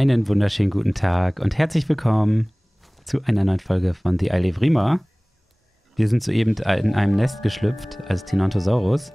Einen wunderschönen guten Tag und herzlich willkommen zu einer neuen Folge von The Isle of Rima. Wir sind soeben in einem Nest geschlüpft als Tinontosaurus.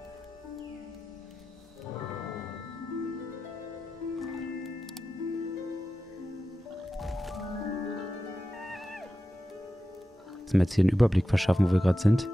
Lass mir jetzt hier einen Überblick verschaffen, wo wir gerade sind.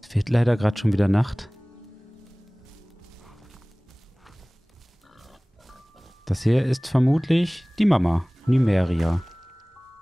Es wird leider gerade schon wieder Nacht. Das hier ist vermutlich die Mama, Nimeria.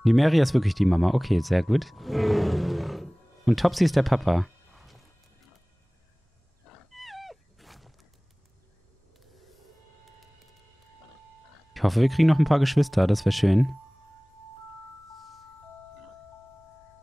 Nimeria ist wirklich die Mama. Okay, sehr gut. Und Topsy ist der Papa. Ich hoffe, wir kriegen noch ein paar Geschwister. Das wäre schön.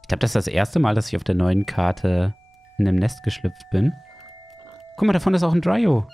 Ich glaube, das ist das erste Mal, dass ich auf der neuen Karte in einem Nest geschlüpft bin. Guck mal, davon ist auch ein Dryo.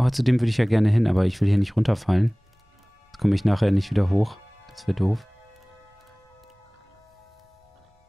Oh, zu dem würde ich ja gerne hin, aber ich will hier nicht runterfallen. Jetzt komme ich nachher nicht wieder hoch. Das wäre doof.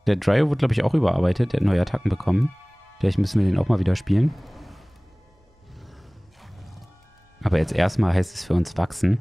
Der Dryo wird, glaube ich, auch überarbeitet. Der hat neue Attacken bekommen. Vielleicht müssen wir den auch mal wieder spielen. Aber jetzt erstmal heißt es für uns wachsen.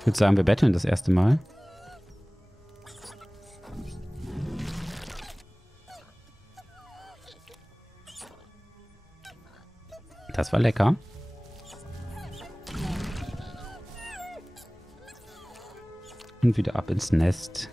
Ich würde sagen, wir betteln das erste Mal. Das war lecker. Und wieder ab ins Nest.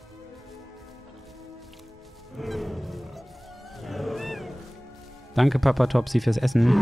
Danke, Papa Topsy, fürs Essen.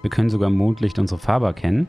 Wir können sogar im Mondlicht unsere Farbe erkennen.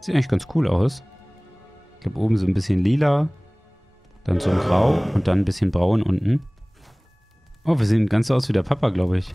Sieht eigentlich ganz cool aus. Ich glaube, oben so ein bisschen lila. Dann so ein Grau und dann ein bisschen braun unten. Oh, wir sehen ganz so aus wie der Papa, glaube ich.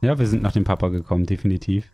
Ja, wir sind nach dem Papa gekommen, definitiv.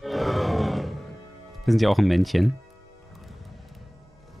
Wir sind ja auch ein Männchen.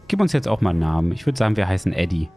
Gib uns jetzt auch mal einen Namen. Ich würde sagen, wir heißen Eddie.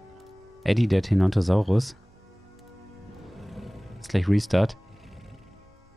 Eddie, der Tenontosaurus. Ist gleich Restart.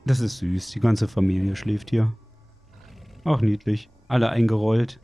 Das ist süß. Die ganze Familie schläft hier. Auch niedlich. Alle eingerollt.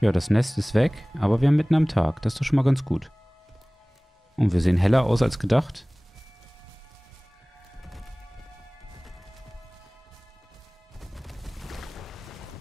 Ja, das Nest ist weg, aber wir haben mitten am Tag. Das ist doch schon mal ganz gut. Und wir sehen heller aus als gedacht.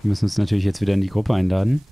Wir müssen uns natürlich jetzt wieder in die Gruppe einladen.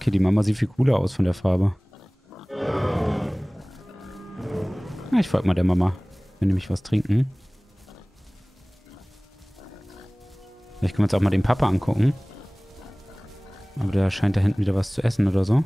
Okay, die Mama sieht viel cooler aus von der Farbe. Na, ich folge mal der Mama. Wenn nämlich was trinken. Vielleicht können wir uns auch mal den Papa angucken. Aber der scheint da hinten wieder was zu essen oder so.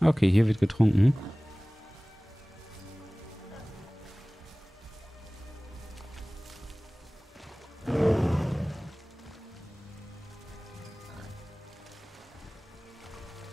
Okay, hier wird getrunken.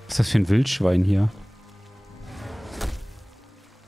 Was ist das für ein Wildschwein hier?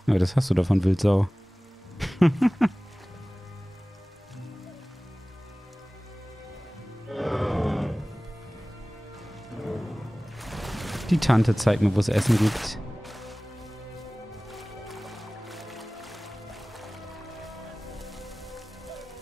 Ja, das hast du davon, Wildsau. Die Tante zeigt mir, wo es Essen gibt.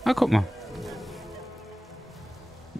Ah, guck mal.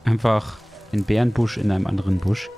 Einfach ein Bärenbusch in einem anderen Busch.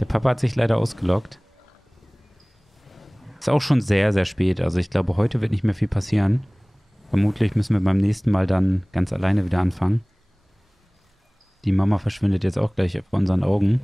Der Papa hat sich leider ausgelockt. Ist auch schon sehr, sehr spät. Also ich glaube, heute wird nicht mehr viel passieren. Vermutlich müssen wir beim nächsten Mal dann ganz alleine wieder anfangen. Die Mama verschwindet jetzt auch gleich vor unseren Augen.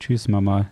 Tschüss, Mama.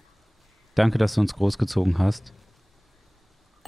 Danke, dass du uns großgezogen hast.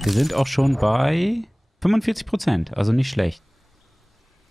Wir sind auch schon bei 45 Prozent, also nicht schlecht.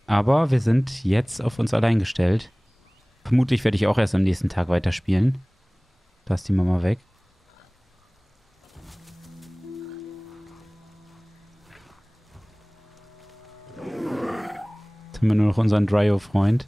Aber wir sind jetzt auf uns allein gestellt. Vermutlich werde ich auch erst am nächsten Tag weiterspielen. Da ist die Mama weg. Jetzt haben wir nur noch unseren Dryo-Freund.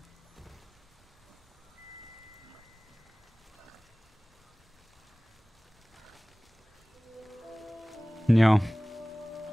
Ja.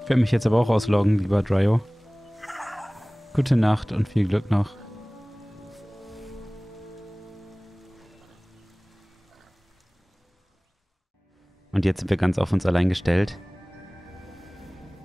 Ich werde mich jetzt aber auch ausloggen, lieber Dryo. Gute Nacht und viel Glück noch. Und jetzt sind wir ganz auf uns allein gestellt.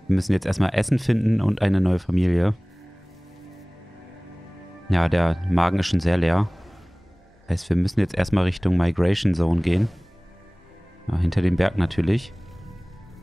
Wir müssen jetzt erstmal Essen finden und eine neue Familie. Ja, der Magen ist schon sehr leer. Heißt, wir müssen jetzt erstmal Richtung Migration Zone gehen. Ja, hinter dem Berg natürlich.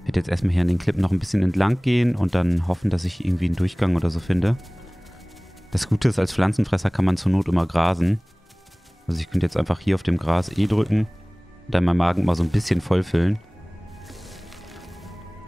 Ich werde jetzt erstmal hier an den Klippen noch ein bisschen entlang gehen und dann hoffen, dass ich irgendwie einen Durchgang oder so finde. Das Gute ist, als Pflanzenfresser kann man zur Not immer grasen. Also ich könnte jetzt einfach hier auf dem Gras E drücken dann meinen Magen mal so ein bisschen vollfüllen.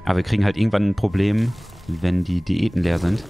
Aber wir kriegen halt irgendwann ein Problem, wenn die Diäten leer sind.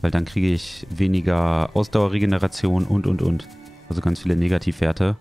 Weil dann kriege ich weniger Ausdauerregeneration und, und, und. Also ganz viele Negativwerte.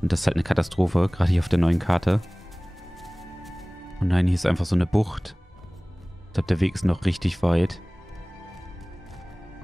Und das ist halt eine Katastrophe, gerade hier auf der neuen Karte. Und nein, hier ist einfach so eine Bucht. Ich glaube, der Weg ist noch richtig weit.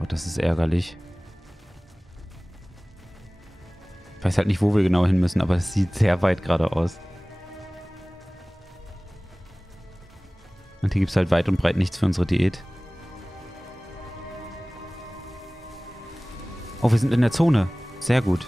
Oh, das ist ärgerlich. Ich weiß halt nicht, wo wir genau hin müssen, aber es sieht sehr weit gerade aus. Und hier gibt es halt weit und breit nichts für unsere Diät. Oh, wir sind in der Zone. Sehr gut.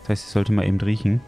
Das heißt, ich sollte mal eben riechen.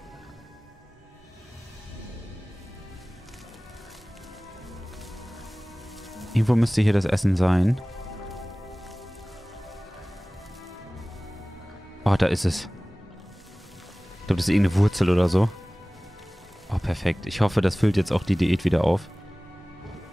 Irgendwo müsste hier das Essen sein. Da ist es. Ich glaube, das ist irgendeine Wurzel oder so. Oh, perfekt. Ich hoffe, das füllt jetzt auch die Diät wieder auf.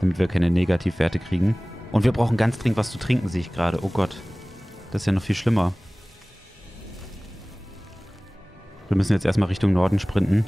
Damit wir keine Negativwerte kriegen. Und wir brauchen ganz dringend was zu trinken, sehe ich gerade. Oh Gott. Das ist ja noch viel schlimmer. Wir müssen jetzt erstmal Richtung Norden sprinten.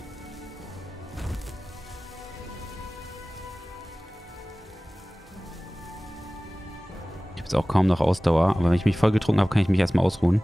Ich habe jetzt auch kaum noch Ausdauer, aber wenn ich mich voll getrunken habe, kann ich mich erstmal ausruhen.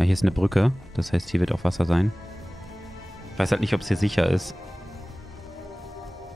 Ja, hier ist eine Brücke. Das heißt, hier wird auch Wasser sein. Ich weiß halt nicht, ob es hier sicher ist.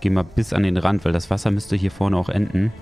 Geh mal bis an den Rand, weil das Wasser müsste hier vorne auch enden.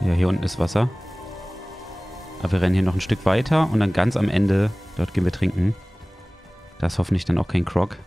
Ja, hier unten ist Wasser. Aber wir rennen hier noch ein Stück weiter und dann ganz am Ende, dort gehen wir trinken. Da ist hoffentlich dann auch kein Krog.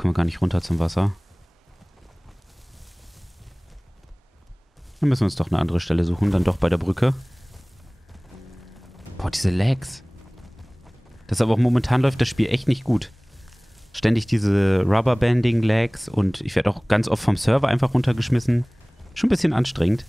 Kommen wir gar nicht runter zum Wasser. Dann müssen wir uns doch eine andere Stelle suchen. Dann doch bei der Brücke. Boah, diese Lags. Das aber auch momentan läuft das Spiel echt nicht gut. Ständig diese Rubberbanding-Lags und ich werde auch ganz oft vom Server einfach runtergeschmissen. Schon ein bisschen anstrengend.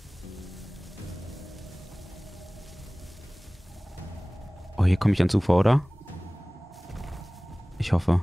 Oh, hier komme ich ans Ufer, oder? Ich hoffe.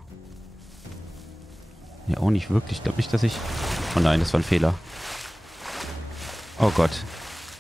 Ja, auch nicht wirklich. Ich glaube nicht, dass ich... Oh nein, das war ein Fehler. Oh Gott.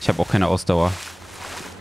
Ich habe auch keine Ausdauer.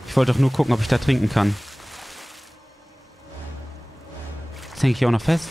Ich wollte doch nur gucken, ob ich da trinken kann. Jetzt hänge ich hier auch noch fest.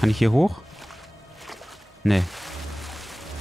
Kann ich hier hoch? Nee.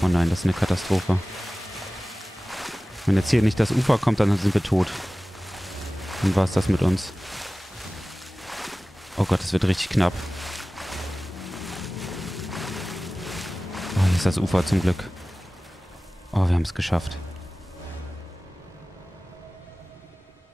Oh nein, das ist eine Katastrophe. Wenn jetzt hier nicht das Ufer kommt, dann sind wir tot. Dann war es das mit uns. Oh Gott, das wird richtig knapp. Ist das Ufer zum Glück. Oh, wir haben es geschafft.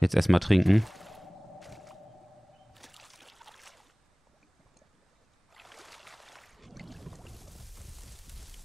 Jetzt erstmal trinken.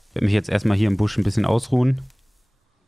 Ich werde mich jetzt erstmal hier im Busch ein bisschen ausruhen.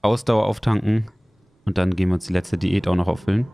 Ausdauer auftanken. Und dann gehen wir uns die letzte Diät auch noch auffüllen.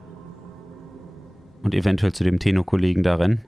Und eventuell zu dem Teno-Kollegen da rennen.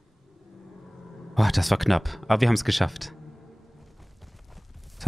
Oh, das war knapp. Aber wir haben es geschafft.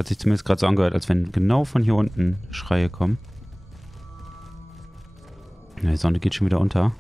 Hat sich zumindest gerade so angehört, als wenn genau von hier unten Schreie kommen. Ja, die Sonne geht schon wieder unter.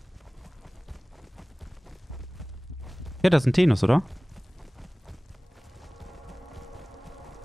Ja, das ist ein Tenus, oder?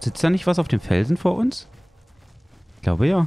Sitzt da nicht was auf dem Felsen vor uns? Ich glaube ja.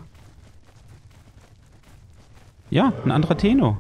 Ja, ein anderer Tenno.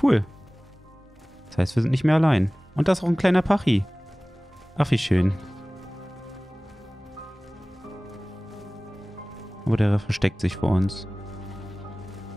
Cool. Das heißt, wir sind nicht mehr allein. Und da ist auch ein kleiner Pachi. Ach, wie schön. Aber der versteckt sich vor uns.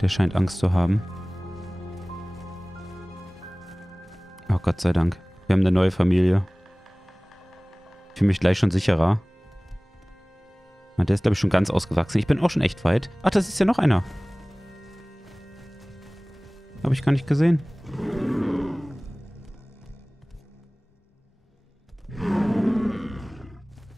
Der scheint Angst zu haben. Oh, Gott sei Dank. Wir haben eine neue Familie. Ich fühle mich gleich schon sicherer. Der ist, glaube ich, schon ganz ausgewachsen. Ich bin auch schon echt weit. Ach, das ist ja noch einer. Habe ich gar nicht gesehen.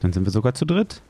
Dann sind wir sogar zu dritt.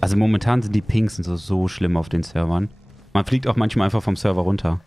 Also momentan sind die Pings so, so schlimm auf den Servern. Man fliegt auch manchmal einfach vom Server runter.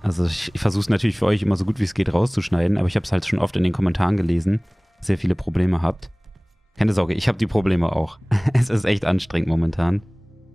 Also ich, ich versuche es natürlich für euch immer so gut wie es geht rauszuschneiden, aber ich habe es halt schon oft in den Kommentaren gelesen, dass ihr viele Probleme habt. Keine Sorge, ich habe die Probleme auch. es ist echt anstrengend momentan.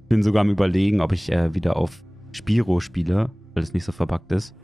Bin sogar am überlegen, ob ich äh, wieder auf Spiro spiele, weil es nicht so verbuggt ist.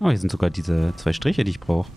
Oh, hier sind sogar diese zwei Striche, die ich brauche.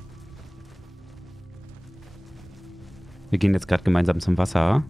Wir gehen jetzt gerade gemeinsam zum Wasser.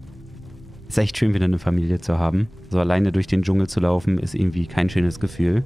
Ist echt schön, wieder eine Familie zu haben. So alleine durch den Dschungel zu laufen, ist irgendwie kein schönes Gefühl.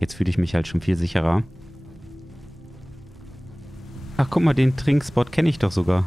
Jetzt fühle ich mich halt schon viel sicherer. Ach, guck mal, den Trinkspot kenne ich doch sogar.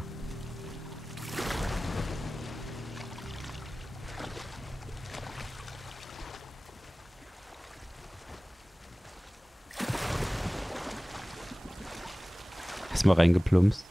Erstmal reingeplumpst.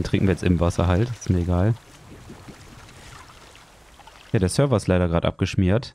Den trinken wir jetzt im Wasser halt. Ist mir egal. Ja, der Server ist leider gerade abgeschmiert.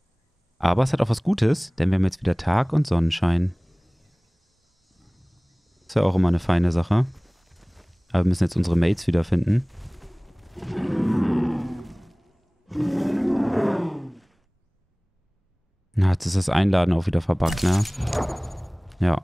Aber es hat auch was Gutes, denn wir haben jetzt wieder Tag und Sonnenschein. Ist ja auch immer eine feine Sache. Aber wir müssen jetzt unsere Mates wiederfinden. Na, jetzt ist das Einladen auch wieder verbuggt, ne? Ja.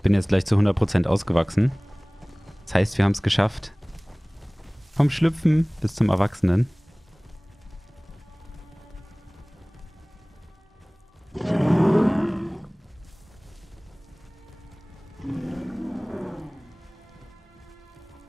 Ich bin jetzt gleich zu 100% ausgewachsen. Das heißt, wir haben es geschafft. Vom Schlüpfen bis zum Erwachsenen.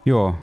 Ja.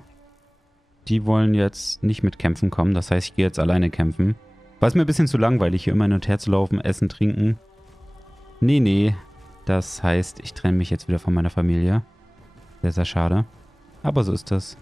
Die wollen jetzt nicht mit kämpfen kommen. Das heißt, ich gehe jetzt alleine kämpfen. War es mir ein bisschen zu langweilig, hier immer hin und her zu laufen, essen, trinken. Nee, nee. Das heißt, ich trenne mich jetzt wieder von meiner Familie. Sehr, sehr schade. Aber so ist das.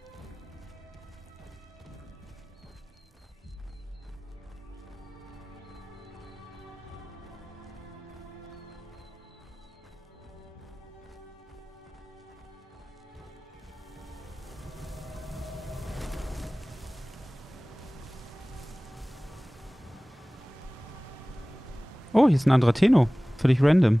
Oh, hier ist ein anderer Tenno. Völlig random.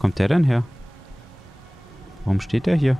Kommt der denn her? Warum steht der hier?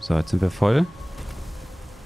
So, jetzt sind wir voll.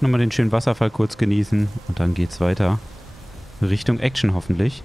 Nochmal den schönen Wasserfall kurz genießen und dann geht's weiter. Richtung Action hoffentlich.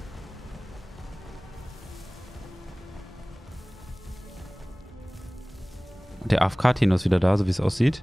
Der AFK-Tino ist wieder da, so wie es aussieht.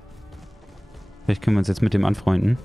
Vielleicht können wir uns jetzt mit dem anfreunden.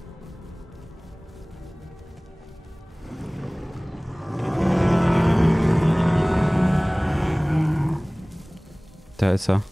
Da ist er.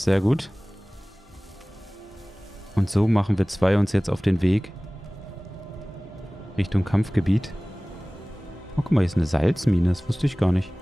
Ist sehr gut. Und so machen wir zwei uns jetzt auf den Weg Richtung Kampfgebiet. Oh, guck mal, hier ist eine Salzmine. Das wusste ich gar nicht.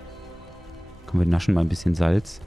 Komm, wir naschen mal ein bisschen Salz.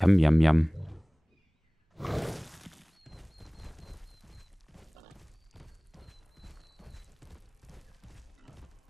Yam, yam, yam.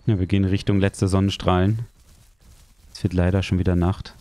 Ja, wir gehen Richtung letzte Sonnenstrahlen. Es wird leider schon wieder Nacht.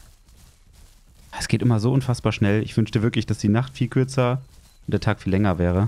Es geht immer so unfassbar schnell. Ich wünschte wirklich, dass die Nacht viel kürzer und der Tag viel länger wäre.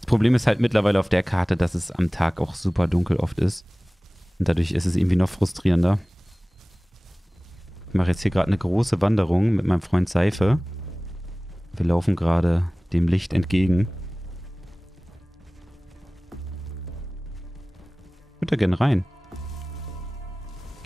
Das Problem ist halt mittlerweile auf der Karte, dass es am Tag auch super dunkel oft ist. Und dadurch ist es irgendwie noch frustrierender. Ich mache jetzt hier gerade eine große Wanderung mit meinem Freund Seife. Wir laufen gerade dem Licht entgegen. Ich würde da gerne rein.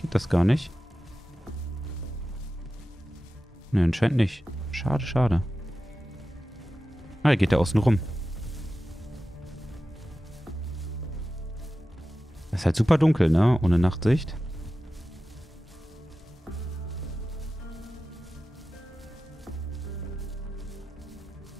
Geht das gar nicht? Ne, anscheinend nicht. Schade, schade. Ah, er geht da außen rum. ist halt super dunkel, ne? Ohne Nachtsicht.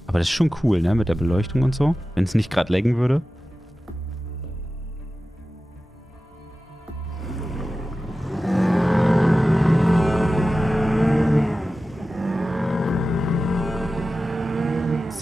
Aber das ist schon cool, ne? Mit der Beleuchtung und so. Wenn es nicht gerade laggen würde.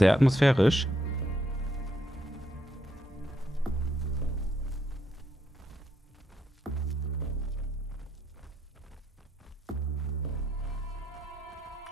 Sehr atmosphärisch.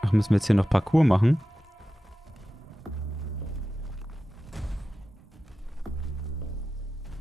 Ach, müssen wir jetzt hier noch Parcours machen?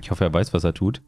Ich hoffe, er weiß, was er tut.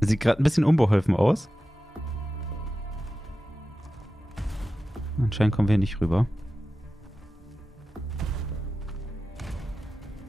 Sieht gerade ein bisschen unbeholfen aus. Anscheinend kommen wir nicht rüber.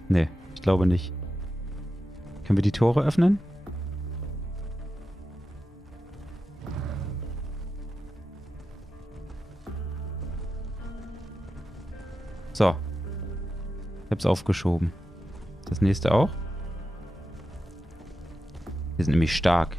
Nee, ich glaube nicht. Können wir die Tore öffnen? So, hab's aufgeschoben. Das nächste auch. Wir sind nämlich stark.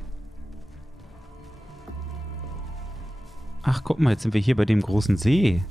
Ach, guck mal, jetzt sind wir hier bei dem großen See.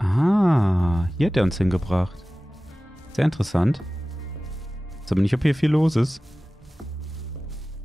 Ah, hier hat er uns hingebracht. Sehr interessant. Jetzt aber nicht, ob hier viel los ist.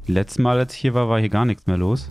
Letztes Mal, als ich hier war, war hier gar nichts mehr los.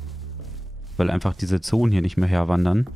Weil einfach diese Zonen hier nicht mehr herwandern.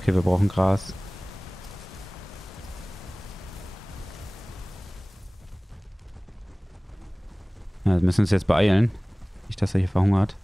Okay, wir brauchen Gras. Wir müssen uns jetzt beeilen. Nicht, dass er hier verhungert.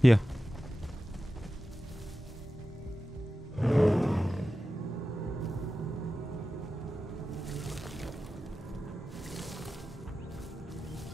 Hier.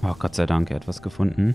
Oh, Gott sei Dank, er hat was gefunden.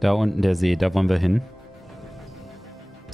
Da unten der See, da wollen wir hin.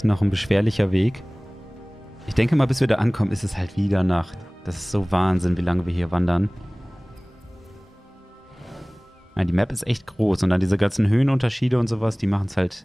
Ist noch ein beschwerlicher Weg. Ich denke mal, bis wir da ankommen, ist es halt wieder Nacht. Das ist so Wahnsinn, wie lange wir hier wandern. Ja, die Map ist echt groß und dann diese ganzen Höhenunterschiede und sowas, die machen es halt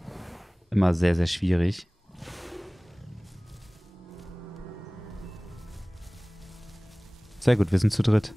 immer sehr, sehr schwierig. Sehr gut, wir sind zu dritt.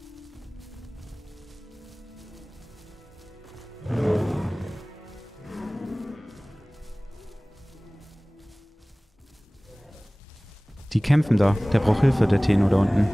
Die kämpfen da. Der braucht Hilfe, der Tenno da unten.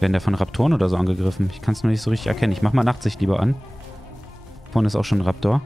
Werden der von Raptoren oder so angegriffen? Ich kann es noch nicht so richtig erkennen. Ich mach mal Nachtsicht lieber an. Vorne ist auch schon ein Raptor.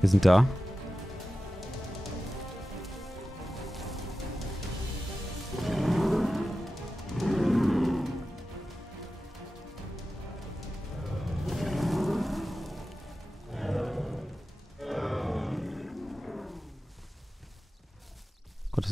Wir sind da.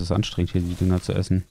Es anstrengend, hier die Dinger zu essen.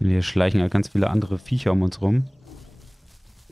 Hier schleichen halt ganz viele andere Viecher um uns rum.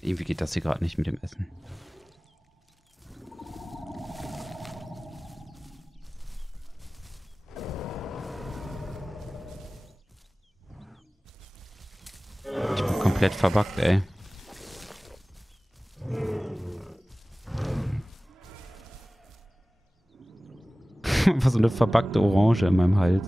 Irgendwie geht das hier gerade nicht mit dem Essen. Ich bin komplett verbuggt, ey. Einfach so eine verbackte Orange in meinem Hals.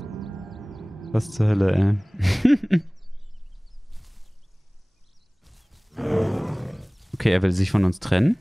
Was zur Hölle, ey. okay, er will sich von uns trennen.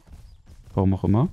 Warum auch immer.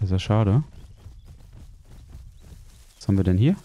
Das ist ja schade. Was haben wir denn hier?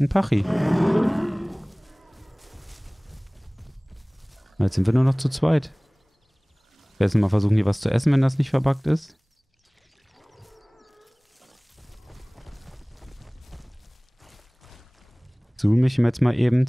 Ein Pachi. Jetzt sind wir nur noch zu zweit. Ich werde jetzt mal versuchen, hier was zu essen, wenn das nicht verbuggt ist. Zoom mich jetzt mal eben.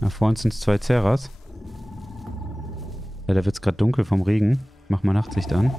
Da vorne sind zwei Zerras. Ja, da wird es gerade dunkel vom Regen. Mach mal Nachtsicht an.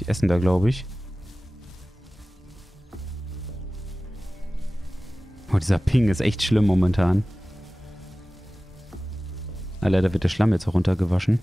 Die essen da, glaube ich. Oh, dieser Ping ist echt schlimm momentan. Ah, leider wird der Schlamm jetzt auch runtergewaschen.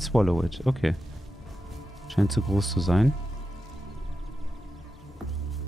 Can't swallow it. Okay. Scheint zu groß zu sein.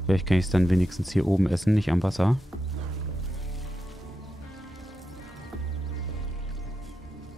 Vielleicht kann ich es dann wenigstens hier oben essen, nicht am Wasser.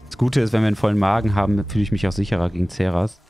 Das Gute ist, wenn wir einen vollen Magen haben, fühle ich mich auch sicherer gegen Ceras.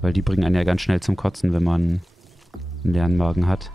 Weil die bringen einen ja ganz schnell zum Kotzen, wenn man einen leeren Magen hat.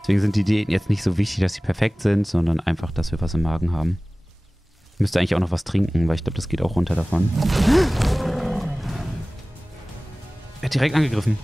Deswegen sind die Diäten jetzt nicht so wichtig, dass sie perfekt sind, sondern einfach, dass wir was im Magen haben. Müsste eigentlich auch noch was trinken, weil ich glaube, das geht auch runter davon. Er hat direkt angegriffen.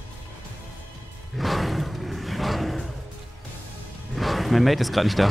Mein Mate ist gerade nicht da.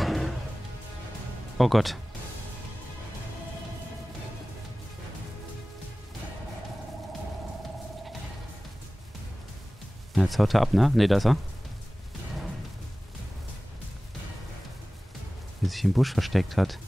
Oh Gott. Jetzt haut er ab, ne? Ne, da ist er. Wie sich im Busch versteckt hat.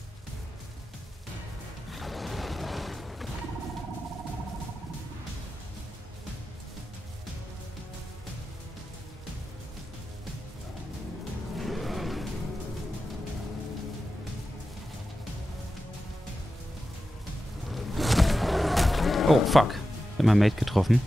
Oh, fuck. Ich hab mein Mate getroffen.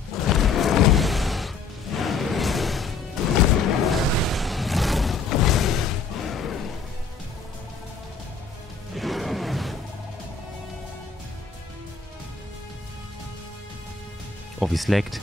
Oh, wie es leckt.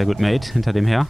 Sehr gut, Mate, hinter dem her.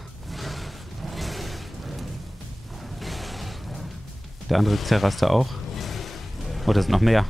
Der andere Zerraste auch. Oh, da sind noch mehr.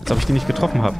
Als ob ich die nicht getroffen habe.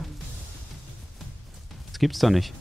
Das gibt's doch nicht.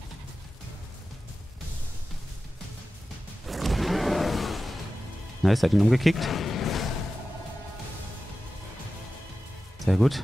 Nice, hat ihn umgekickt. Sehr gut.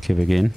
Okay, wir gehen.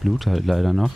Blut halt leider noch.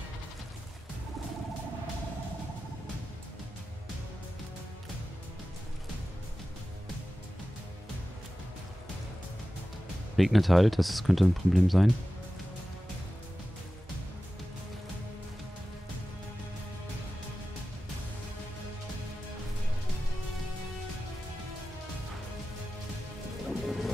Regnet halt, das könnte ein Problem sein.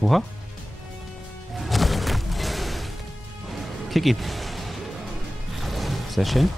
Oha. Kick ihn. Sehr schön.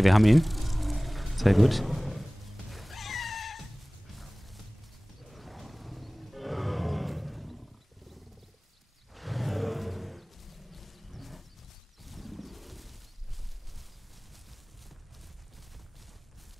Okay, wir haben ihn. Sehr gut.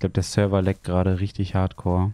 glaube, der Server leckt gerade richtig hardcore.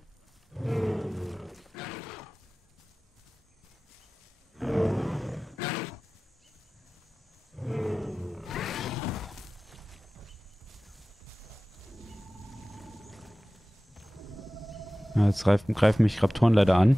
Ja, jetzt greifen, greifen mich Raptoren leider an.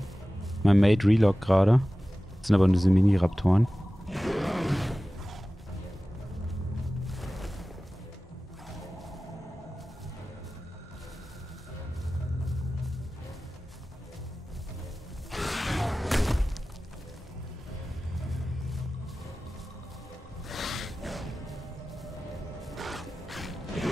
Mein Mate relog gerade. Das sind aber nur diese Mini-Raptoren.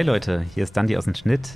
Hi Leute, hier ist Dandy aus dem Schnitt.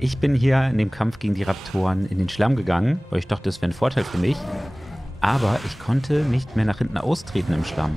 Ich bin hier in dem Kampf gegen die Raptoren in den Schlamm gegangen, weil ich dachte, das wäre ein Vorteil für mich. Aber ich konnte nicht mehr nach hinten austreten im Schlamm.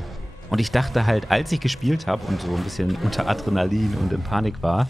Und ich dachte halt, als ich gespielt habe und so ein bisschen unter Adrenalin und in Panik war,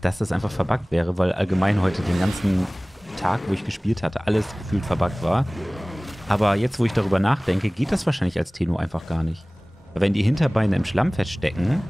dass das einfach verbuggt wäre, weil allgemein heute den ganzen Tag, wo ich gespielt hatte, alles gefühlt verbuggt war. Aber jetzt, wo ich darüber nachdenke, geht das wahrscheinlich als Tenno einfach gar nicht. Wenn die Hinterbeine im Schlamm feststecken,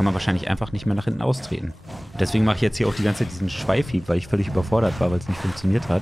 kann man wahrscheinlich einfach nicht mehr nach hinten austreten. Deswegen mache ich jetzt hier auch die ganze Zeit diesen Schweifhieb, weil ich völlig überfordert war, weil es nicht funktioniert hat.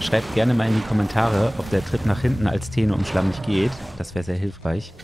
Schreibt gerne mal in die Kommentare, ob der Tritt nach hinten als Teno im Schlamm nicht geht. Das wäre sehr hilfreich.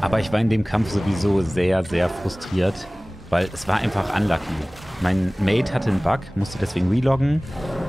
Aber ich war in dem Kampf sowieso sehr, sehr frustriert, weil es war einfach unlucky. Mein Mate hatte einen Bug, musste deswegen reloggen.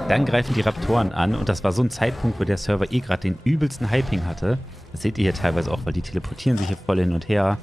Dann greifen die Raptoren an und das war so ein Zeitpunkt, wo der Server eh gerade den übelsten Hyping hatte. Das seht ihr hier teilweise auch, weil die teleportieren sich hier voll hin und her.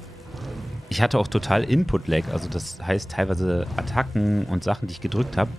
Ich hatte auch total Input-Lag, also das heißt teilweise Attacken und Sachen, die ich gedrückt habe,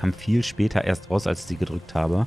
kamen viel später erst raus, als ich sie gedrückt habe.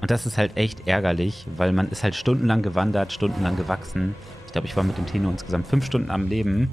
Und das ist halt echt ärgerlich, weil man ist halt stundenlang gewandert, stundenlang gewachsen. Ich glaube, ich war mit dem Tenno insgesamt fünf Stunden am Leben.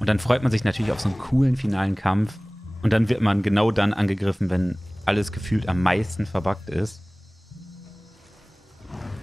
Und dann freut man sich natürlich auf so einen coolen finalen Kampf. Und dann wird man genau dann angegriffen, wenn alles gefühlt am meisten verbuggt ist.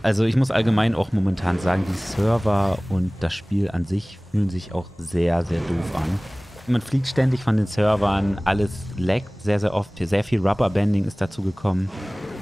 Also ich muss allgemein auch momentan sagen, die Server und das Spiel an sich fühlen sich auch sehr, sehr doof an. Man fliegt ständig von den Servern, alles laggt sehr, sehr oft. Sehr viel Rubberbanding ist dazu gekommen.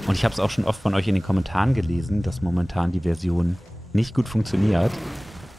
Und ich habe es auch schon oft von euch in den Kommentaren gelesen, dass momentan die Version nicht gut funktioniert.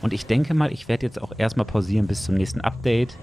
Und ich denke mal, ich werde jetzt auch erstmal pausieren bis zum nächsten Update.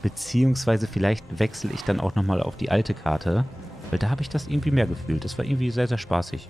Beziehungsweise vielleicht wechsle ich dann auch nochmal auf die alte Karte. Weil da habe ich das irgendwie mehr gefühlt. Das war irgendwie sehr, sehr spaßig.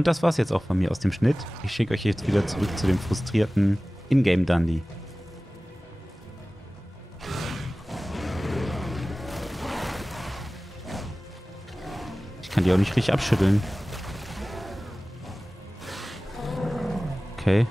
Und das war's jetzt auch von mir aus dem Schnitt. Ich schicke euch jetzt wieder zurück zu dem frustrierten Ingame Dundee. Ich kann die auch nicht richtig abschütteln. Okay.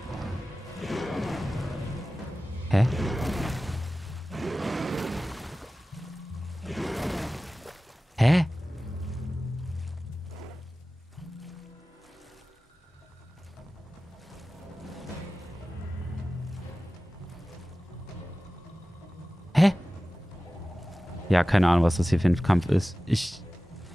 Ja, keine Ahnung, was das hier für ein Kampf ist. Ich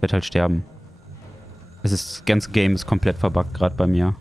werde halt sterben. Es ist, das ganze Game ist komplett verbuggt gerade bei mir.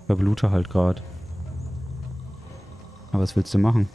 Ich verblute halt gerade. Aber was willst du machen?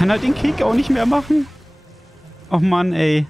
kann halt den Kick auch nicht mehr machen. Oh Mann, ey.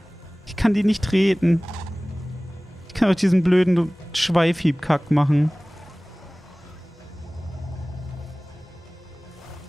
Ich kann die nicht treten. Ich kann auch diesen blöden Schweifhieb-Kack machen.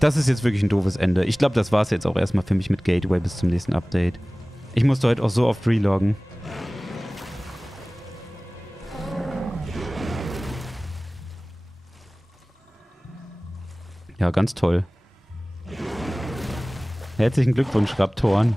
Das ist jetzt wirklich ein doofes Ende. Ich glaube, das war es jetzt auch erstmal für mich mit Gateway bis zum nächsten Update. Ich musste heute auch so oft reloggen. Ja, ganz toll. Herzlichen Glückwunsch, Raptoren.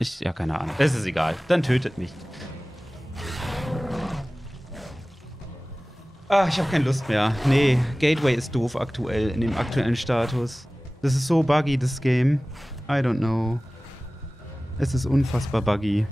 Ich, ja, keine Ahnung. Es ist egal. Dann tötet mich. Ah, ich habe keine Lust mehr. Nee, Gateway ist doof aktuell, in dem aktuellen Status. Das ist so buggy, das Game. I don't know. Es ist unfassbar buggy.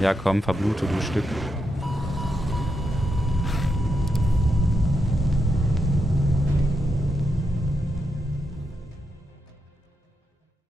Ja, komm, verblute, du Stück.